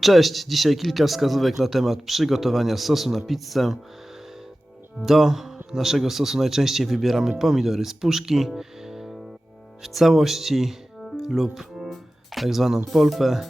Cześć, dzisiaj kilka wskazówek na temat przygotowania sosu na pizzę. Do naszego sosu najczęściej wybieramy pomidory z puszki w całości lub tak zwaną polpę.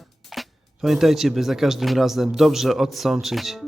Pamiętajcie, by za każdym razem dobrze odsączyć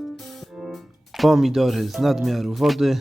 pomidory z nadmiaru wody.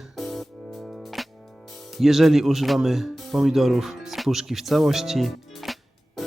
Jeżeli używamy pomidorów z puszki w całości,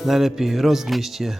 najlepiej rozgnieść je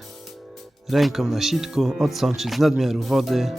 ręką na sitku, odsączyć z nadmiaru wody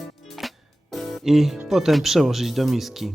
i potem przełożyć do miski.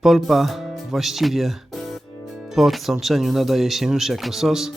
Polpa właściwie po odsączeniu nadaje się już jako sos,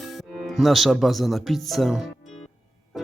nasza baza na pizzę,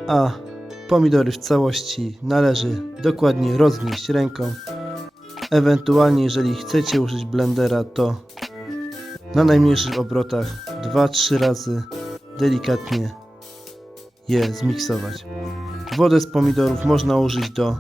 a pomidory w całości należy dokładnie rozgnieść ręką. Ewentualnie jeżeli chcecie użyć blendera to na najmniejszych obrotach 2-3 razy delikatnie je zmiksować. Wodę z pomidorów można użyć do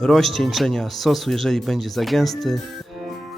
rozcieńczenia sosu, jeżeli będzie za gęsty.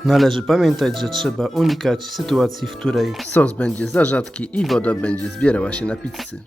Należy pamiętać, że trzeba unikać sytuacji, w której sos będzie za rzadki i woda będzie zbierała się na pizzy.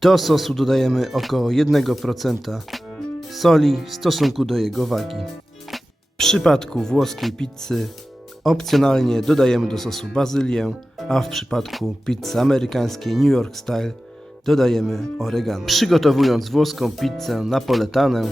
Do sosu dodajemy około 1% soli w stosunku do jego wagi. W przypadku włoskiej pizzy opcjonalnie dodajemy do sosu bazylię, a w przypadku pizzy amerykańskiej New York Style dodajemy oregano. Przygotowując włoską pizzę napoletanę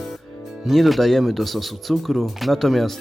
nie dodajemy do sosu cukru, natomiast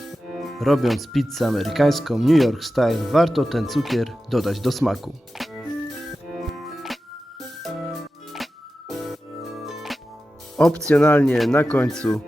robiąc pizzę amerykańską New York Style warto ten cukier dodać do smaku. Opcjonalnie na końcu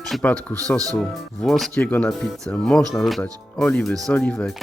w przypadku sosu włoskiego na pizzę można dodać oliwy z oliwek.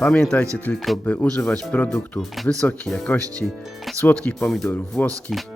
Pamiętajcie tylko, by używać produktów wysokiej jakości, słodkich pomidorów włoskich,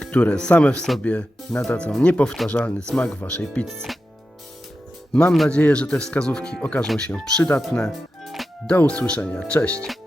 które same w sobie nadadzą niepowtarzalny smak waszej pizzy. Mam nadzieję, że te wskazówki okażą się przydatne. Do usłyszenia. Cześć!